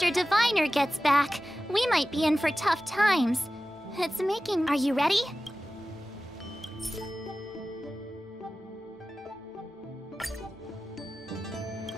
Master Diviner gets back, we might be in for tough times. It's making. Are you ready?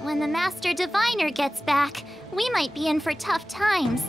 When the Master Diviner gets back, we might be in for tough times.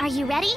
Are you ready?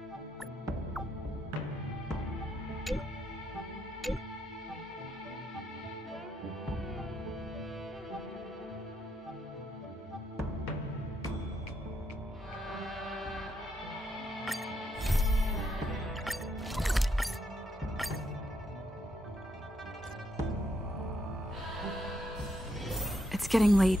Getting late.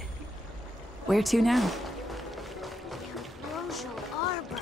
Where to now?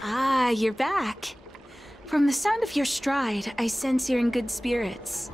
Ah, you're back. From the sound of your stride, I sense you're in good spirits.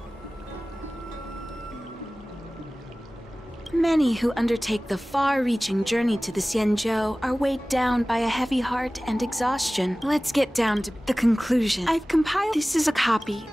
Many who undertake the far-reaching journey to the Xianzhou are weighed down by a heavy heart and exhaustion. Let's get down to the conclusion. I've compiled... This is a copy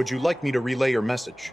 Would you like me to relay your message?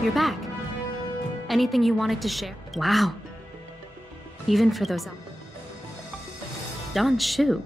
You're back. Anything you wanted to share? Wow. Even for those. Um, Dan Shu.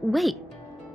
Wait,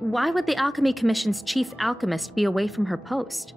why would the Alchemy Commission's chief alchemist be away from her post?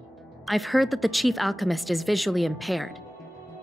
I've heard that the chief alchemist is visually impaired.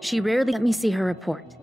She rarely let me see her report.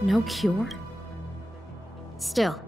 No cure? Still.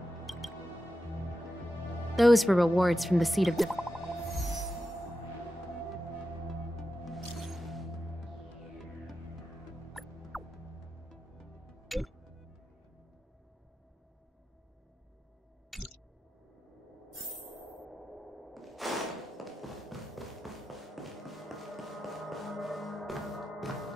Those were rewards from the seat of.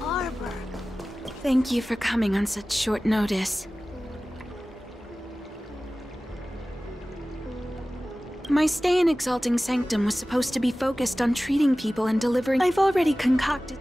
Arbor. Thank you for coming on such short notice. My stay in Exalting Sanctum was supposed to be focused on treating people and delivering. I've already concocted.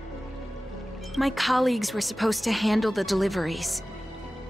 My colleagues were supposed to handle the deliveries.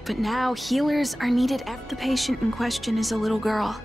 But now healers are needed if the patient in question is a little girl.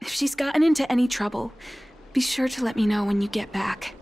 If she's gotten into any trouble, be sure to let me know when you get back.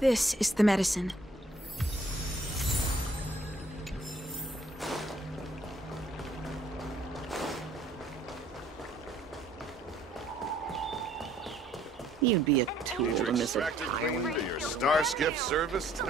This is the medicine. You'd be a tool Need your to miss a extractor tyrant. cleaned or your star skip serviced?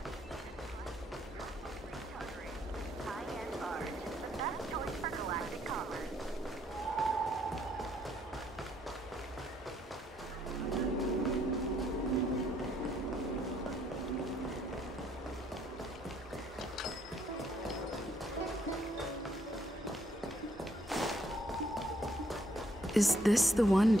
Is this the one?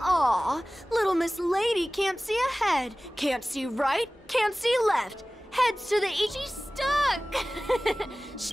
Aw, little Miss Lady can't see ahead, can't see right, can't see left. Heads to the e- She's stuck.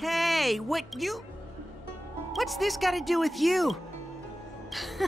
Hey, what you. What's this got to do with you?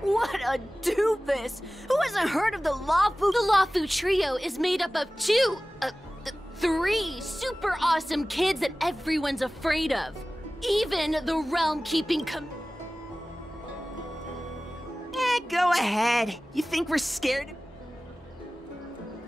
what a doofus! Who hasn't heard of the Lafu? The Lafu trio is made up of two, uh, th- three super awesome kids that everyone's afraid of. Even the realm keeping com- Eh, go ahead. You think we're scared?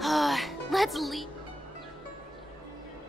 Uh, let's leave.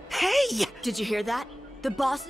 Hey! Did you hear that? The boss.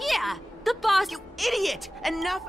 Yeah, the boss. You idiot! Enough!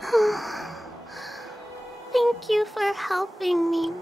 Thank you for helping me.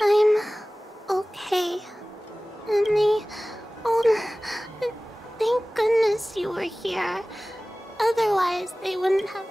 I'm okay. And they. Oh, thank goodness you were here. Otherwise, they wouldn't have.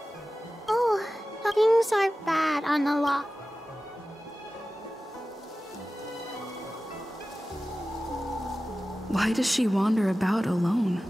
Oh, things are bad on the loft. Why does she wander about alone?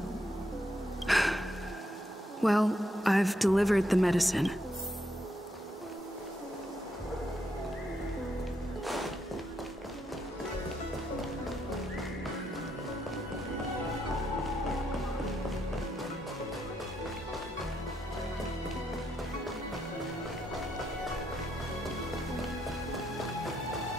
well, I've delivered the medicine.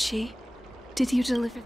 She? Did you deliver?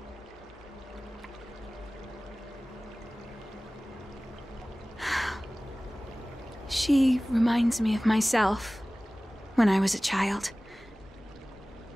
She reminds me of myself when I was a child.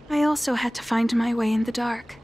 I also had to find my way in the dark,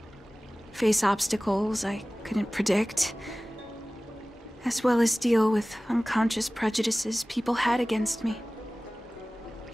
face obstacles I couldn't predict, as well as deal with unconscious prejudices people had against me.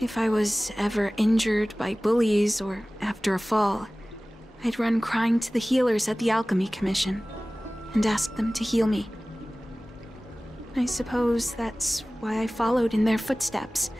If I was ever injured by bullies or after a fall, I'd run crying to the healers at the Alchemy Commission and ask them to heal me. I suppose that's why I followed in their footsteps,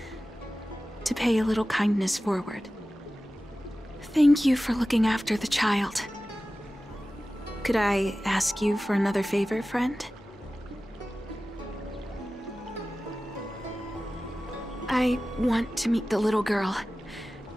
to pay a little kindness forward. Thank you for looking after the child. Could I ask you for another favor, friend? I want to meet the little girl.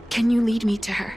Can you lead me to her?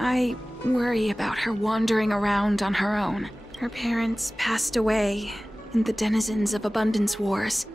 I worry about her wandering around on her own. Her parents passed away in the denizens of Abundance Wars.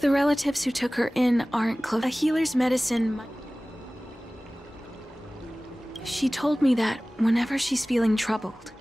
The relatives who took her in aren't close. A healer's medicine. She told me that whenever she's feeling troubled,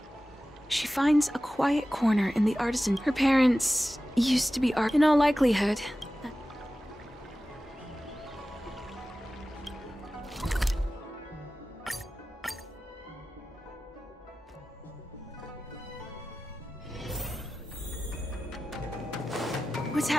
she finds a quiet corner in the artisan. Her parents used to be art. In all likelihood,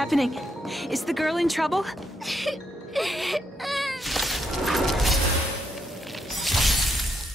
happening? Is the girl in trouble?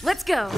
Let's go!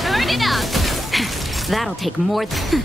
Turn it up! That'll take more than.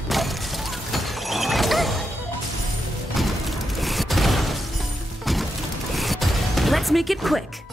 Let's make it quick.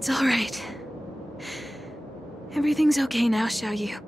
It's all right. Everything's okay now, Xiao Yu.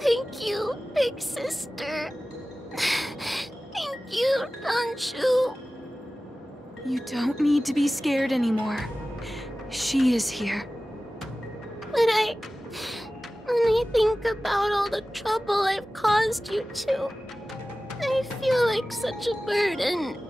Thank you, big sister. Thank you, Dan Shu. You don't need to be scared anymore. She is here. But I. When I think about all the trouble I've caused you two, I feel like such a burden.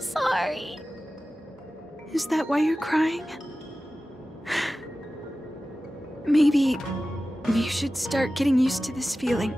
Sorry. Is that why you're crying? Maybe you should start getting used to this feeling.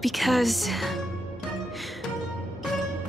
Because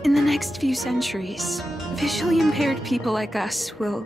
in the next few centuries, visually impaired people like us will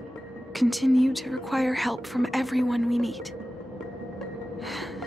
continue to require help from everyone we meet.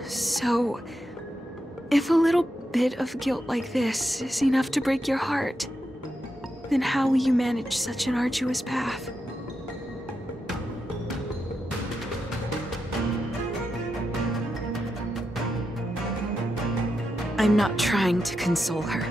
So, if a little bit of guilt like this is enough to break your heart, then how will you manage such an arduous path? I'm not trying to console her.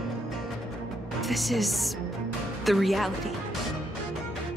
This is the reality.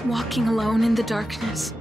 Walking alone in the darkness,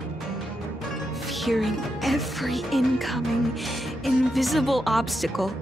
fearing every incoming, invisible obstacle,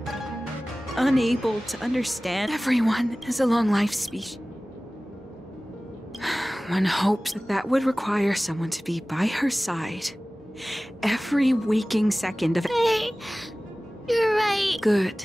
unable to understand everyone as a long life species. One hopes that that would require someone to be by her side every waking second of Hey, you're right. Good.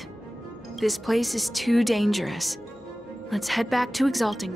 This place is too dangerous. Let's head back to Exalting.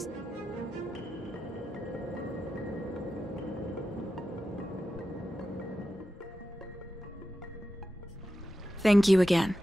Thank you again.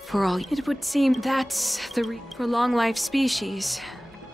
For all it would seem that's the re for long life species.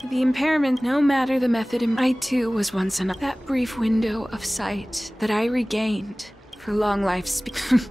The impairment, no matter the method, I too was once in that brief window of sight that I regained for long life's.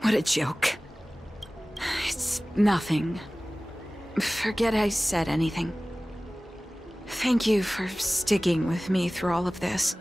What a joke. It's nothing. Forget I said anything. Thank you for sticking with me through all of this.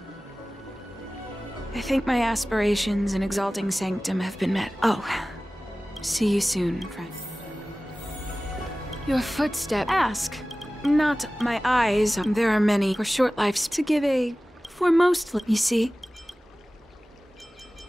I think my aspirations in Exalting Sanctum have been met. Oh, see you soon, friend. Your footstep. Ask. Not my eyes. There are many for short lives to give a. For most, you see.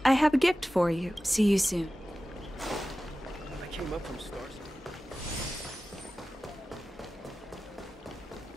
I have a gift for you. See you soon. I came up from stars.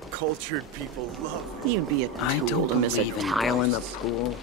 Cultured people love. You'd be a I told him as a tile in the pool.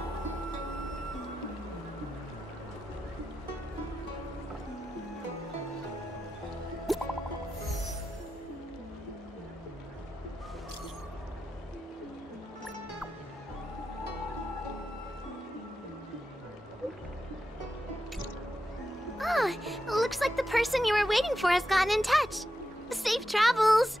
Ah, looks like the person you were waiting for has gotten in touch. Safe travels.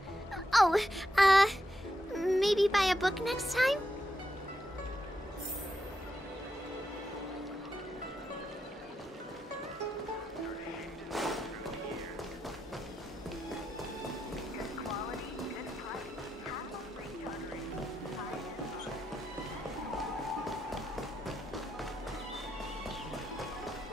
Oh, uh, maybe buy a book next time?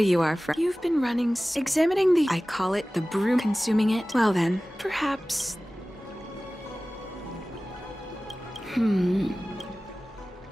You are, friend. You've been running, examining the. I call it the broom, consuming it. Well then, perhaps. Hmm.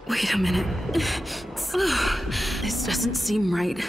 Wait a minute. this doesn't seem right.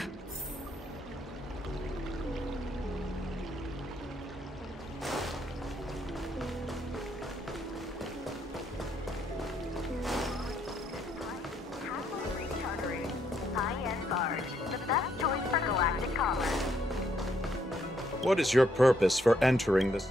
What is your purpose for entering this?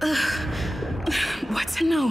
What's a no?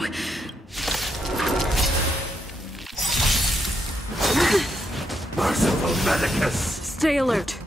Merciful Medicus! Stay alert.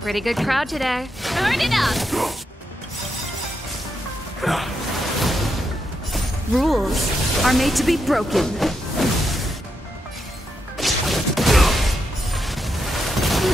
Pretty good crowd today. Turn it up! Rules are made to be broken.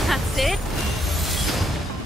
That's it.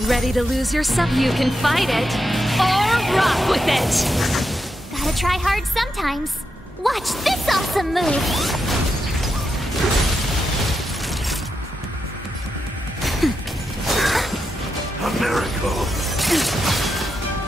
Ready to lose yourself? You can fight it or rock with it. Gotta try hard sometimes. Watch this awesome move! A miracle!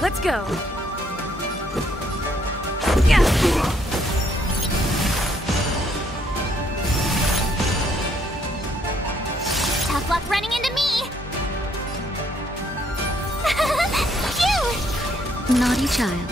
Let's go. Naughty child.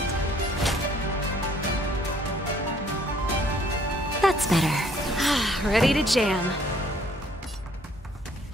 That's better. Ready to jam.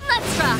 Let's rock!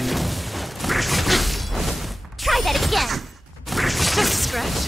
Try that again. Just a scratch.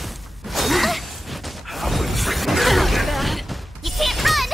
You can't run.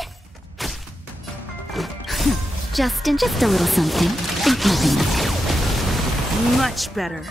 Just in just a little something. Think nothing of it. Much better.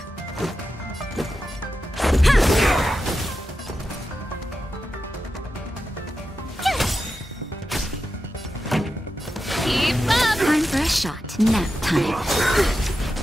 Shot. Nap time.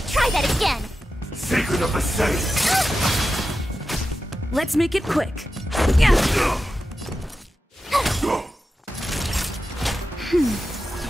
Try that again. Secret of the saints. Let's make it quick.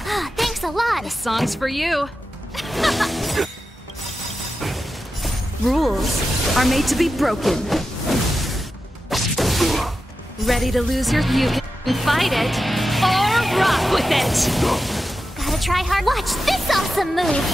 Ah, thanks a lot. Song's for you. Rules are made to be broken. Ready to lose your you can fight it or rock with it. Gotta try hard. Watch this awesome move.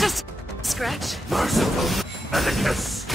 Just scratch. Merciful Medicus.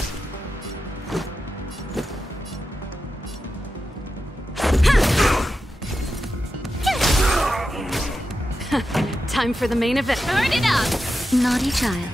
Time for the main event. Turn it up! Naughty child.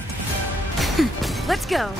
Let's go.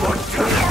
What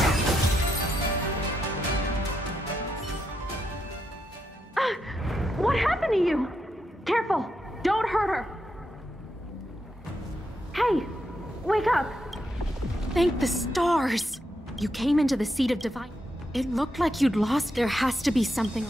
You came into the seat of divine. It looked like you'd lost. There has to be something.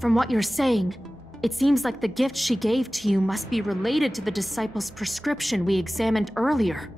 From what you're saying, it seems like the gift she gave to you must be related to the disciple's prescription we examined earlier.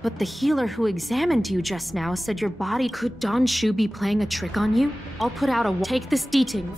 But the healer who examined you just now said your body could Dan Shu be playing a trick on you? I'll put out a take this deeting.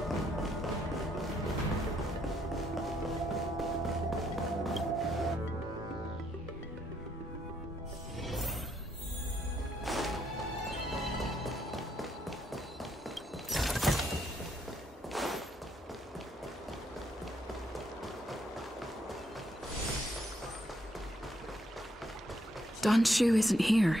Shu isn't here.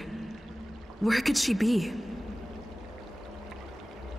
Where could she be?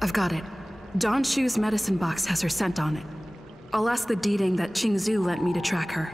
I've got it. Dan Shu's medicine box has her scent on it. I'll ask the Deeding that Qingzu lent me to track her.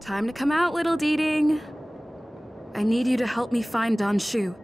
Time to come out, little Deeding. I need you to help me find Dan Shu.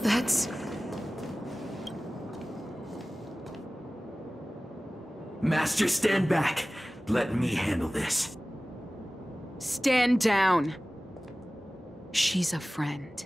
That's... Master, stand back. Let me handle this. Stand down. She's a friend.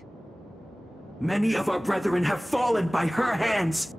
Many of our brethren have fallen by her hands.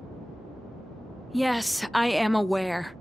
Yes, I am aware.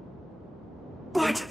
But...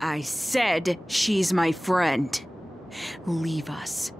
I said she's my friend. Leave us.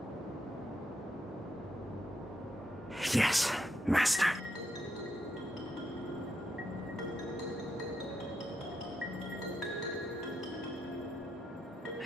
Yes, Master.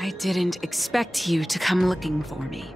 I didn't expect you to come looking for me.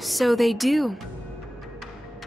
So they do.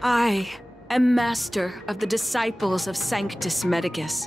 I am master of the disciples of Sanctus Medicus,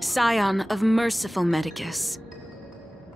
scion of merciful Medicus,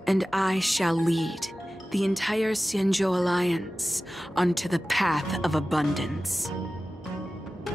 and I shall lead the entire Xianzhou Alliance onto the path of abundance.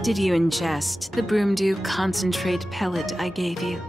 Did you ingest the Broomdew concentrate pellet I gave you?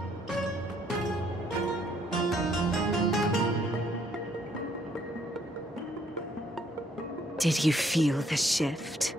Did you feel the shift?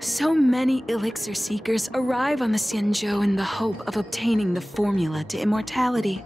So many elixir seekers arrive on the Xianzhou in the hope of obtaining the formula to immortality.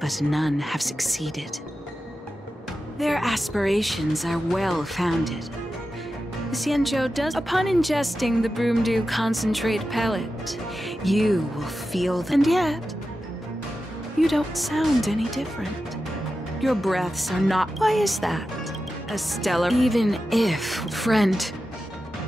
but none have succeeded. Their aspirations are well founded. The Xianzhou does, upon ingesting the Broomdew concentrate pellet, you will feel the. And yet, you don't sound any different. Your breaths are not. Why is that? Even if, friend,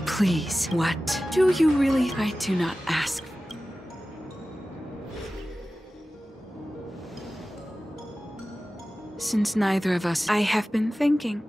please, what do you really? I do not ask. Since neither of us, I have been thinking.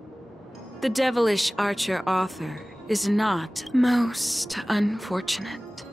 The devilish archer author is not most unfortunate.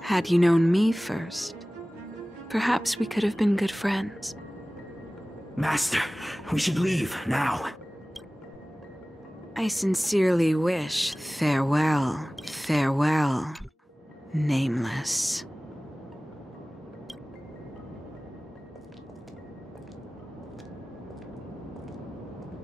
Had you known me first, perhaps we could have been good friends. Master, we should leave now. I sincerely wish farewell, farewell, nameless.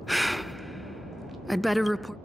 I'd better report.